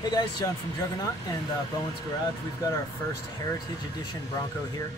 Hey guys, John from Juggernaut and uh, Bowen's Garage. We've got our first Heritage Edition Bronco here.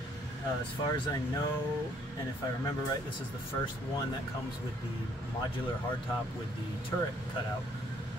Uh, as far as I know, and if I remember right, this is the first one that comes with the modular hardtop with the turret cutout.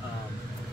Um,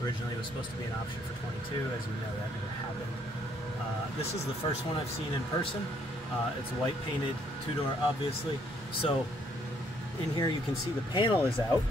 originally it was supposed to be an option for 22, as we know that never happened. Uh, this is the first one I've seen in person. Uh, it's white painted, two-door obviously. So in here you can see the panel is out.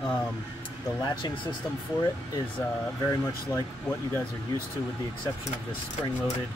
Um, the latching system for it is uh, very much like what you guys are used to with the exception of this spring-loaded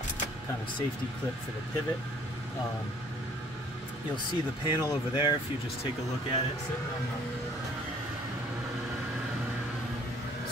kind of safety clip for the pivot. Um, you'll see the panel over there if you just take a look at it sitting on the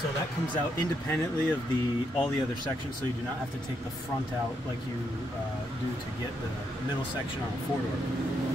so that comes out independently of the all the other sections, so you do not have to take the front out like you uh, do to get the middle section on a four door.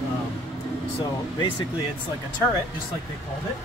Um, so basically, it's like a turret, just like they called it.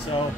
So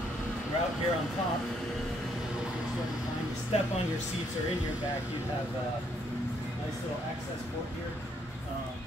we're out here on top. So you step on your seats or in your back, you'd have a nice little access port here. Um,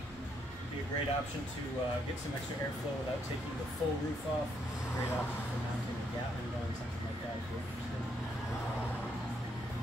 be a great option to uh, get some extra airflow without taking the full roof off. Great option for mounting a Gatling gun, something like that if you're interested.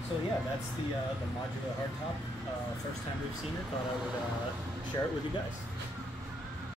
So yeah, that's the uh, the modular hardtop. Uh, first time we've seen it, thought I would uh, share it with you guys.